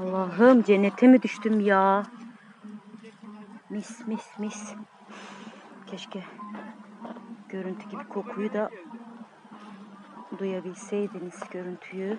Allah'ım cennete mi düştüm ya? Mis mis mis. Keşke görüntü gibi kokuyu da duyabilseydiniz görüntüyü.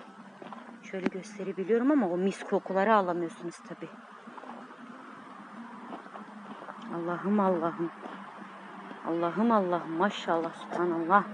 Şöyle gösterebiliyorum ama o mis kokuları alamıyorsunuz tabi. Allah'ım Allah'ım. Allah'ım Allah'ım maşallah subhanallah.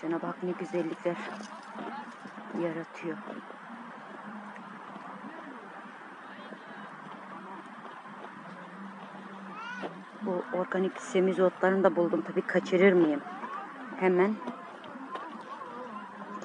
Cenab-ı Hak ne güzellikler yaratıyor. Bu organik semizotlarını da buldum. Tabii kaçırır mıyım? Hemen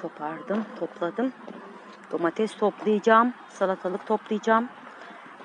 kopardım, topladım. Domates toplayacağım, salatalık toplayacağım.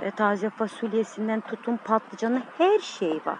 E, taze fasulyesinden tutun patlıcanı her şey var.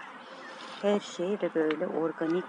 Her şey ve böyle organik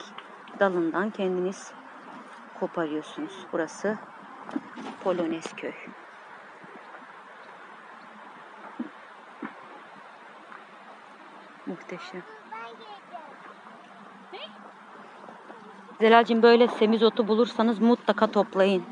dalından kendiniz koparıyorsunuz. Burası Polonez köy. Muhteşem. Zelal'cim böyle semizotu bulursanız mutlaka toplayın.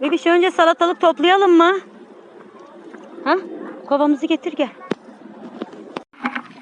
Bebiş önce salatalık toplayalım mı? Ha? Kovamızı getir gel.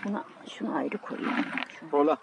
Şuna, şunu ayrı koyayım. Şunu. والله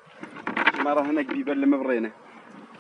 مرة هناك بيبر لما برينا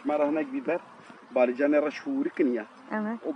مرة هناك biber Balicanera şuurikin ya. Evet. O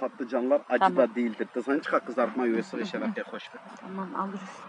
patlıcanlar acı Tamam. da değildir. De sen çıkar kızartma yuvası ve şeref hoş ver. Tamam alırız.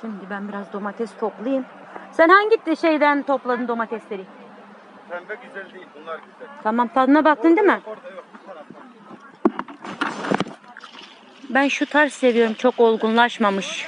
Şimdi ben biraz domates toplayayım. Sen hangi şeyden topladın domatesleri? Pembe güzel değil bunlar güzel. Tamam tadına baktın değil mi? Orada yok bu taraftan. Ben şu tarz seviyorum. Çok olgunlaşmamış.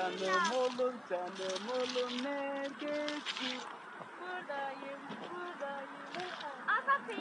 Canım oğlum canım oğlum neredesin?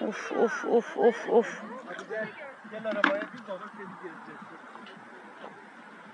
Of of of of of. Hadi gel. Gel arabaya bin de onu seni gezeceğiz.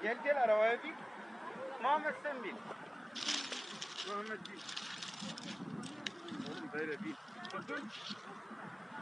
Gel gel arabaya bin. Muhammed sen bin. Muhammed bin. Oğlum böyle bin. Tutun.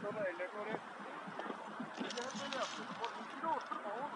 Baba eller oraya. Gel böyle yap. O içine oturma oğlum.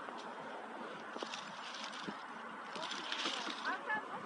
Yaparız ya.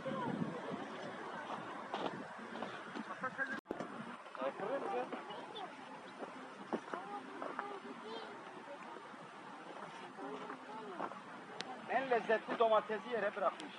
En lezzetli domatesi yere bırakmış.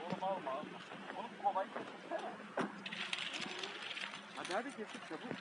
Oğlum alma alma. Oğlum kovayı getirsene. Hadi hadi getir çabuk.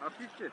Hafifçe.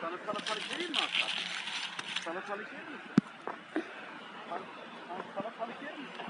Sana salatalık vereyim mi Aslan? Salatalık yer misin? Sal- Salatalık yer misin?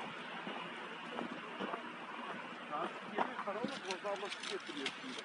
Nasıl geliyor sana oğlum? Boz ablası götürüyor şimdi.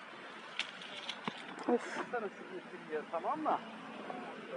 Of. Sana su getiriyor tamam mı?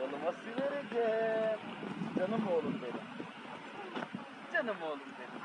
Oğluma su vereceğim. Canım oğlum benim. Canım oğlum benim.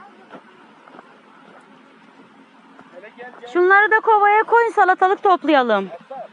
Hele gel gel. Şunları da kovaya koyun salatalık toplayalım. Aslan.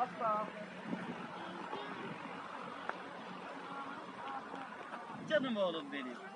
Aslan. Canım oğlum benim.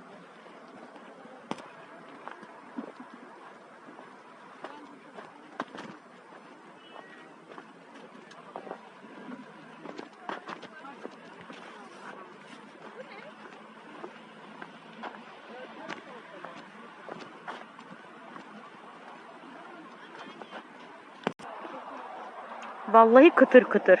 Vallahi kıtır kıtır.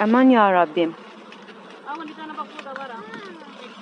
Aman ya Rabbim. Ama bir tane bak burada var ha.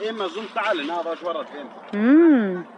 İmma zum ta'al, ne haber şu Hmm.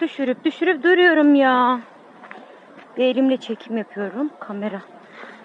Düşürüp düşürüp duruyorum ya. Bir elimle çekim yapıyorum. Kamera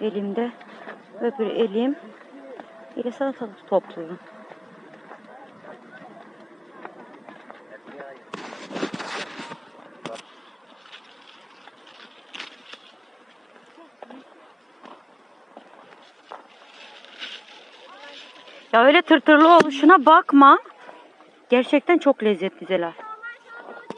elimde. Öbür elim ile salatalık topluyorum. Ya öyle tırtırlı oluşuna bakma. Gerçekten çok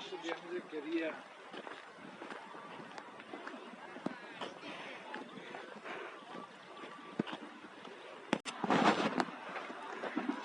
lezzetli Zelal.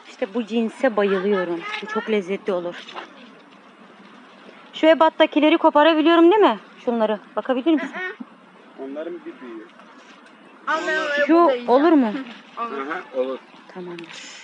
İşte bu cinse bayılıyorum. Bu çok lezzetli olur. Şu ebattakileri koparabiliyorum değil mi? Şunları. Bakabilir misin? Onların bir büyüğü. Şu olur mu? Aha, olur. Tamamdır.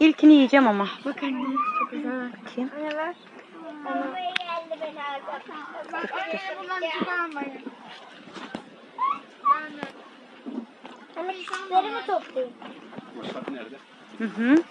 İlkini yiyeceğim ama. Bak anne çok güzel. Bakayım. Anne ver. Kıtır kıtır. Bundan çıkarmayın. Hani küçükleri mi toplayayım? Maşak nerede? Hı hı.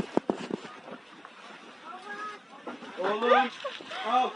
Oğlum al.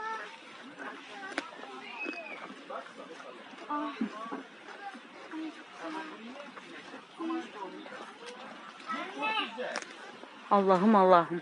Allah'ım Allah'ım.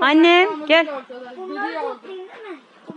Annem gel.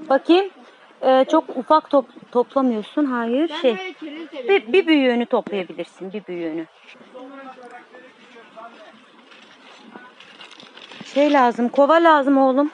Bakayım. Ee, çok ufak top, toplamıyorsun. Hayır. Şey. Bir, bir büyüğünü toplayabilirsin. Bir büyüğünü. Şey lazım. Kova lazım oğlum.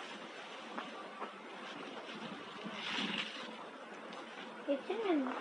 Getirdin mi?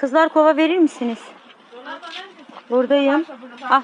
Kızlar kova verir misiniz? Buradayım. Ah.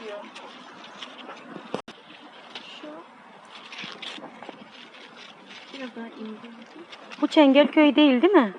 Bu Çengelköy değil değil mi?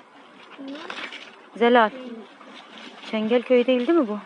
Zelal. Çengelköy değil değil mi bu?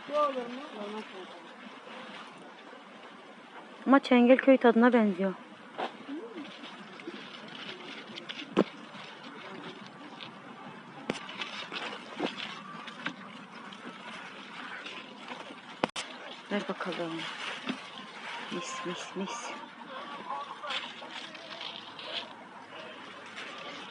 Ama Çengelköy tadına benziyor. Ver bakalım. Mis mis mis.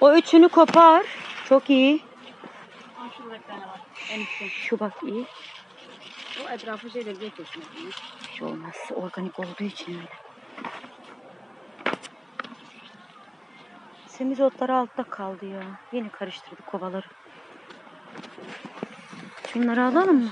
O üçünü kopar. Çok iyi. Şu bak iyi. O etrafı şeyle kesmek. Bir şey olmaz. Organik olduğu için öyle. Semizotları altta kaldı ya. Yine karıştırdık kovaları. Şunları alalım mı?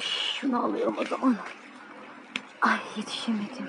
Şunu alıyorum o zaman. Ay yetişemedim.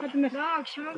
Hadi. Daha akşama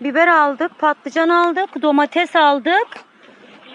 Biber aldık, patlıcan aldık, domates aldık.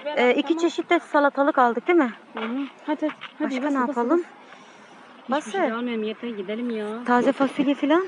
Ee, iki çeşit de salatalık aldık değil mi? Hadi hadi. Başka ne yapalım? Hiçbir şey yeter gidelim ya. Taze fasulye falan.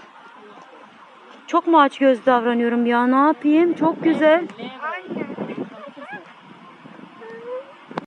Çok mu aç göz davranıyorum ya? Ne yapayım? Çok güzel.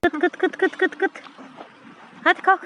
Kıt kıt kıt kıt kıt kıt. Hadi kalk.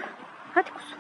Hadi kuzum.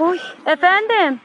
Oy efendim.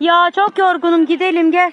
Ya çok yorgunum gidelim gel.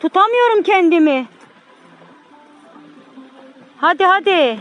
Tutamıyorum kendimi. Hadi hadi.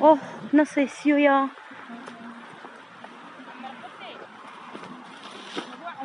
Oh nasıl esiyor ya.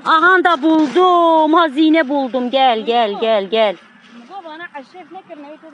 Aha da buldum. Hazine buldum. Gel gel gel gel.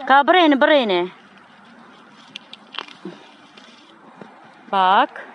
Kabreni breni. Bak.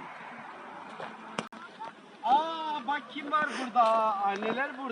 Aa bak kim var burada? Anneler burada.